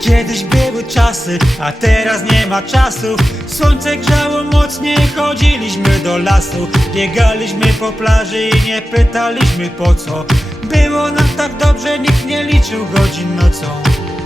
Kiedyś były czasy, a teraz nie ma czasu Słońce grzało mocniej, chodziliśmy do lasu. Biegaliśmy po plaży i nie pytaliśmy po co. Było nam tak dobrze, nikt nie liczył godzin nocą.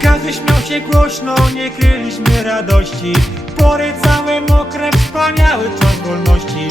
Każdy śmiał się głośno, nie kryliśmy radości. Pory całe mokre, wspaniały czas wolności.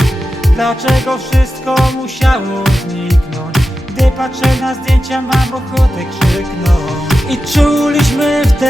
Dlaczego wszystko musiało zniknąć? Gdy patrzę na zdjęcia mam ochotę krzyknąć. I czuliśmy wtedy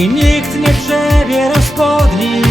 I nikt nie przebierał spodni.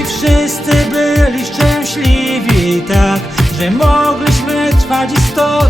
I wszyscy byli szczęśliwi tak Że mogliśmy trwać i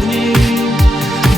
dni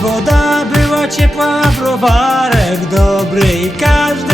Woda była ciepła, browarek dobry I każdy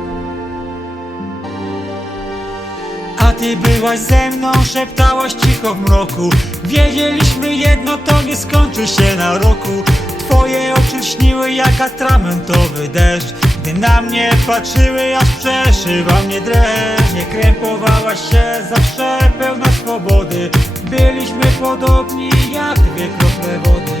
ty byłaś ze mną, szeptałaś cicho w mroku. Wiedzieliśmy jedno, to nie skończy się na roku. Twoje oczy śniły jak atramentowy deszcz. Gdy na mnie patrzyły, aż przeszywa mnie dreszcz Nie krępowałaś się, zawsze pełna swobody. Byliśmy podobni jak dwie krople wody.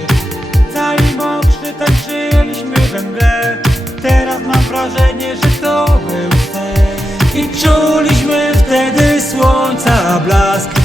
Cali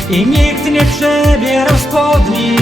I nikt nie przebierał spodni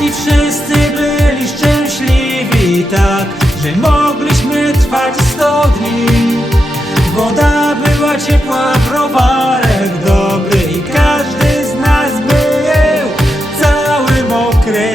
I wszyscy byli szczęśliwi tak Że mogliśmy trwać sto dni Woda była ciepła, browarek dobry I każdy z nas był cały mokry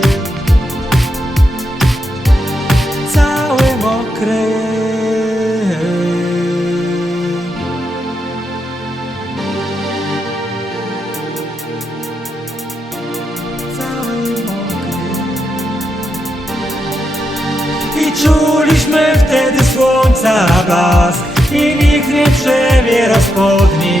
słońca blask I nikt nie przebiera spodni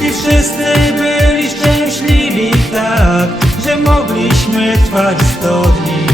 I wszyscy byli szczęśliwi tak Że mogliśmy trwać stodni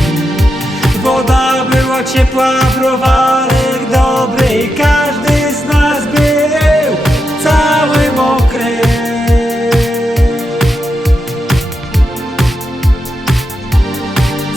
Woda była ciepła, browarek dobry I każdy z nas był cały mokry.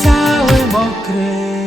Cały mokry.